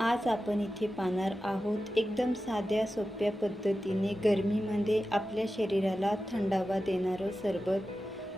आज आपण इथे पाहणार आहोत एकदम साध्या सोप्या पद्धतीने गरमीमध्ये आपल्या शरीराला थंडावा देणारं सरबत.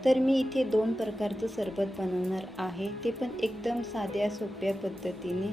तर मी इथे दोन प्रकारचं सरबत बनवणार आहे. ते पण एकदम साध्या सोप्या पद्धतीने.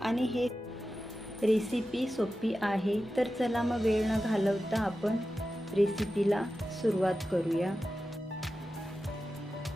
आणि हे रेसिपी सोपी आहे. तर चला मग वेळ न घालवता आपण रेसिपीला सुरुवात करूया.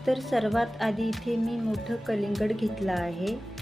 तर सर्वात आधी इथे मी मोठं कलिंगड घेतलं आहे.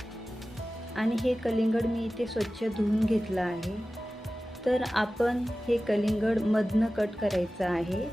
आणि हे कलिंगड मी इथे स्वच्छ धुवून घेतलं आहे. तर आपण हे कलिंगड मधनं कट करायचं आहे.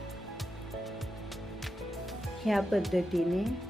ह्या पद्धतीने.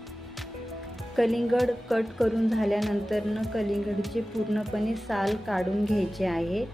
कलिंगड कट करून झाल्यानंतरनं कलिंगडचे पूर्णपणे साल काढून घ्यायचे आहे.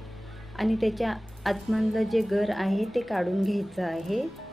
आणि त्याच्या आतमधलं जे घर आहे ते काढून घ्यायचं आहे.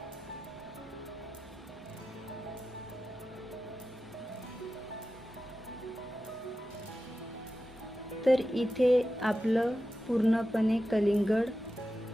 तर इथे आपलं पूर्णपणे कलिंगड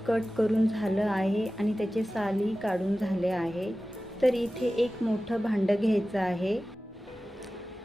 कट करून झालं आहे आणि त्याचे साली काढून झाले आहे. तर इथे एक मोठं भांडं घ्यायचं आहे.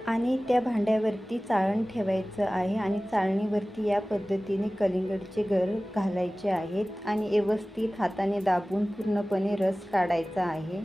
आणि त्या भांड्यावरती चाळण ठेवायचं आहे आणि चाळणीवरती या पद्धतीने कलिंगडचे गर घालायचे आहेत आणि व्यवस्थित हाताने दाबून पूर्णपणे रस काढायचा आहे.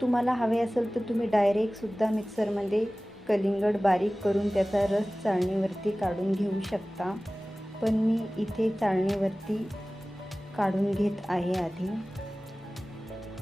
तुम्हाला हवे असेल तर तुम्ही डायरेक्टसुद्धा मिक्सरमध्ये कलिंगड बारीक करून त्याचा रस चाळणीवरती काढून घेऊ शकता. पण मी इथे चाळणीवरती काढून घेत आहे आधी.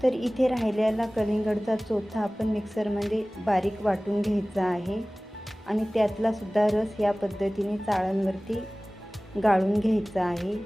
तर इथे राहिलेला कलिंगडचा चोथा आपण मिक्सरमध्ये बारीक वाटून घ्यायचा आहे. आणि त्यातलासुद्धा रस या पद्धतीने चाळणवरती गाळून घ्यायचा आहे.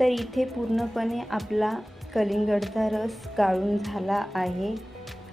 तर इथे पूर्णपणे आपला कलिंगडचा रस गाळून झाला आहे.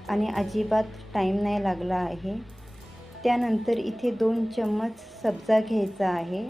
आणि अजिबात टाईम नाही लागला आहे. त्यानंतर इथे दोन चम्मच सब्जा घ्यायचा आहे.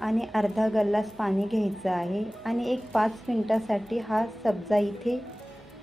आणि अर्धा गल्लास पाणी घ्यायचं आहे. आणि एक पाच मिनटासाठी हा सब्जा इथे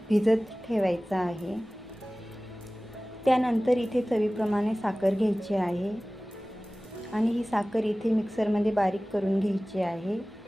भिजत ठेवायचा आहे. त्यानंतर इथे चवीप्रमाणे साखर घ्यायची आहे. आणि ही साखर इथे मिक्सरमध्ये बारीक करून घ्यायची आहे.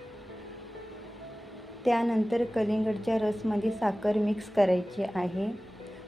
त्यानंतर कलिंगडच्या रसमध्ये साखर मिक्स करायची आहे.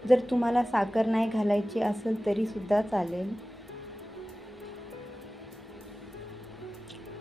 जर तुम्हाला साखर नाही घालायची असेल तरीसुद्धा चालेल.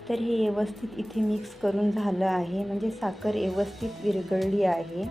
तर हे व्यवस्थित इथे मिक्स करून झालं आहे. म्हणजे साखर व्यवस्थित विरघळली आहे.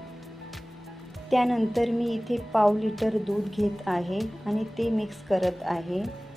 त्यानंतर मी इथे पाव लिटर दूध घेत आहे आणि ते मिक्स करत आहे.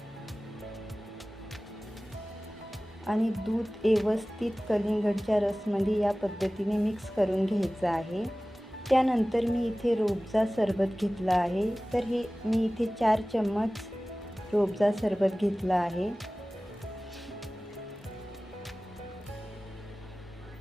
आणि दूध व्यवस्थित कलिंगडच्या रसमध्ये या पद्धतीने मिक्स करून घ्यायचं आहे. त्यानंतर मी इथे रोबजा सरबत घेतला आहे. तर हे मी इथे चार चम्मच रोबजा सरबत घेतला आहे.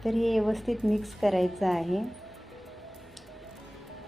तर हे व्यवस्थित मिक्स करायचं आहे.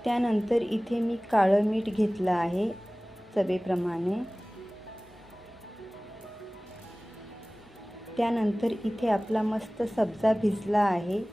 त्यानंतर इथे मी काळं मीठ घेतलं आहे चवेप्रमाणे. त्यानंतर इथे आपला मस्त सब्जा भिजला आहे.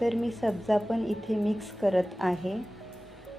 तर मी सब्जा पण इथे मिक्स करत आहे.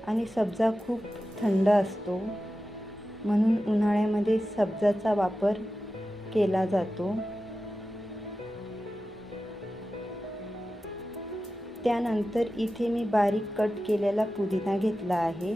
आणि सब्जा खूप थंड असतो. म्हणून उन्हाळ्यामध्ये सब्जाचा वापर केला जातो. त्यानंतर इथे मी बारीक कट केलेला पुदिना घेतला आहे.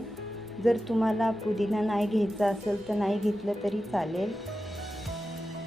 जर तुम्हाला पुदिना नाही घ्यायचा असेल तर नाही घेतलं तरी चालेल.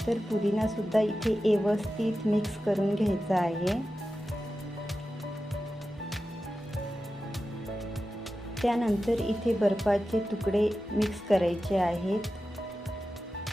तर पुदिनासुद्धा इथे व्यवस्थित मिक्स करून घ्यायचा आहे. त्यानंतर इथे बर्फाचे तुकडे मिक्स करायचे आहेत.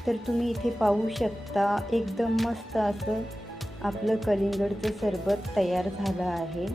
तर तुम्ही इथे पाहू शकता एकदम मस्त असं आपलं कलिंगडचं सरबत तयार झालं आहे.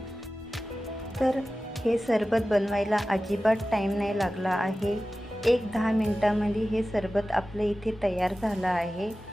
तर हे सरबत बनवायला अजिबात टाईम नाही लागला आहे. एक दहा मिनटामध्ये हे सरबत आपलं इथे तयार झालं आहे.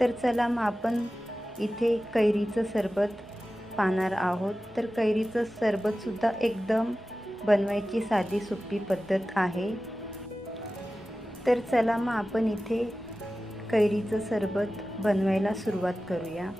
तर चला मग आपण इथे कैरीचं सरबत पाहणार आहोत. तर कैरीचं सरबतसुद्धा एकदम बनवायची साधी सोपी पद्धत आहे. तर चला मग आपण इथे कैरीचं सरबत बनवायला सुरुवात करूया.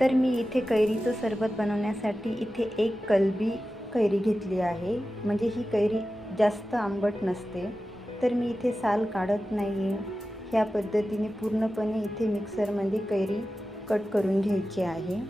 तर मी इथे कैरीचं सरबत बनवण्यासाठी इथे एक कलबी कैरी घेतली आहे. म्हणजे ही कैरी जास्त आंबट नसते. तर मी इथे साल काढत नाही आहे ह्या पद्धतीने पूर्णपणे इथे मिक्सरमध्ये कैरी कट करून घ्यायची आहे.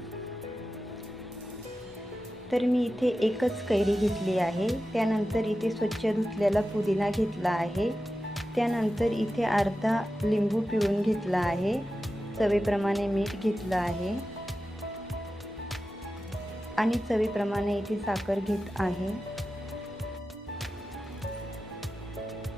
तर मी इथे एकच कैरी घेतली आहे. त्यानंतर इथे स्वच्छ धुतलेला पुदिना घेतला आहे. त्यानंतर इथे अर्धा लिंबू पिळून घेतला आहे. चवीप्रमाणे मीठ घेतलं आहे. आणि चवीप्रमाणे इथे साखर घेत आहे.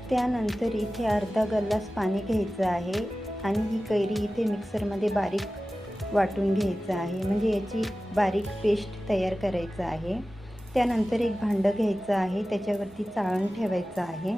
त्यानंतर इथे अर्धा गल्लास पाणी घ्यायचं आहे आणि ही कैरी इथे मिक्सरमध्ये बारीक वाटून घ्यायचं आहे. म्हणजे याची बारीक पेस्ट तयार करायचं आहे. त्यानंतर एक भांडं घ्यायचं आहे. त्याच्यावरती चाळण ठेवायचं आहे.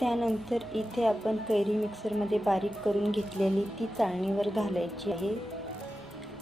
त्यानंतर इथे आपण कैरी मिक्सरमध्ये बारीक करून घेतलेली ती चाळणीवर घालायची आहे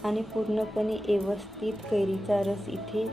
आणि पूर्णपणे व्यवस्थित कैरीचा रस इथे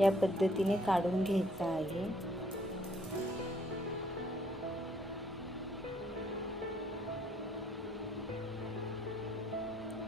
या पद्धतीने काढून घ्यायचा आहे.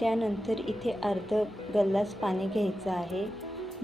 त्यानंतर इथे अर्ध गल्लास पाणी घ्यायचं आहे.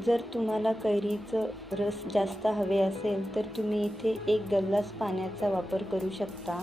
जर तुम्हाला कैरीचं रस जास्त हवे असेल तर तुम्ही इथे एक गल्लास पाण्याचा वापर करू शकता.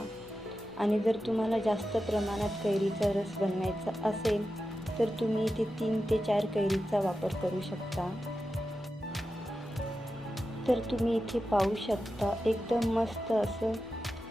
आणि जर तुम्हाला जास्त प्रमाणात कैरीचा रस बनवायचा असेल तर तुम्ही इथे तीन ते चार कैरीचा वापर करू शकता. तर तुम्ही इथे पाहू शकता एकदम मस्त असं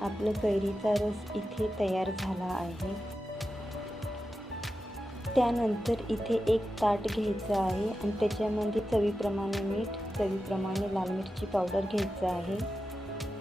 आपलं कैरीचा रस इथे तयार झाला आहे. त्यानंतर इथे एक ताट घ्यायचं आहे आणि त्याच्यामध्ये चवीप्रमाणे मीठ चवीप्रमाणे लाल मिरची पावडर घ्यायचं आहे.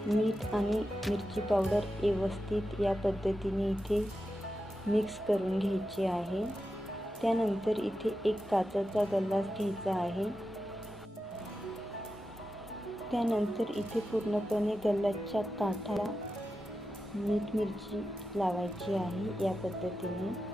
मीठ आणि मिरची पावडर व्यवस्थित या पद्धतीने इथे मिक्स करून घ्यायची आहे. त्यानंतर इथे एक काचाचा गल्लास घ्यायचा आहे. त्यानंतर इथे पूर्णपणे गल्लाच्या काठाला मीठ मिरची लावायची आहे या पद्धतीने.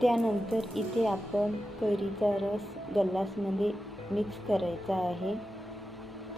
त्यानंतर इथे आपण कैरीचा रस गल्लासमध्ये मिक्स करायचा आहे.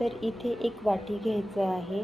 तर इथे एक वाटी घ्यायचं आहे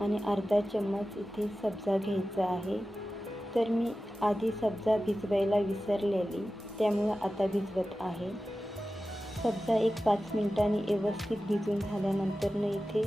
आणि अर्धा चम्मच इथे सब्जा घ्यायचा आहे. तर मी आधी सब्जा भिजवायला विसरलेली त्यामुळं आता भिजवत आहे. सब्जा एक पाच मिनिटांनी व्यवस्थित भिजून झाल्यानंतरनं इथे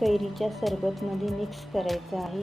कैरीच्या सरबतमध्ये मिक्स करायचं आहे.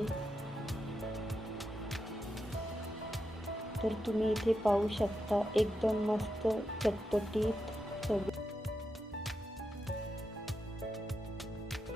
तर तुम्ही इथे पाहू शकता एकदम मस्त चटपटीत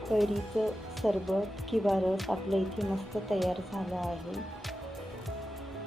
कैरीचं सरबत किंवा रस आपल्या इथे मस्त तयार झाला आहे.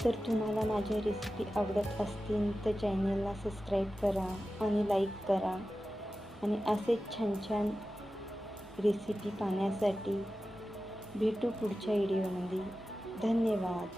तर तुम्हाला माझ्या रेसिपी आवडत असतील तर चॅनलला सबस्क्राईब करा आणि लाईक करा. आणि असेच छान छान रेसिपी पाहण्यासाठी भेटू पुढच्या व्हिडिओमध्ये धन्यवाद.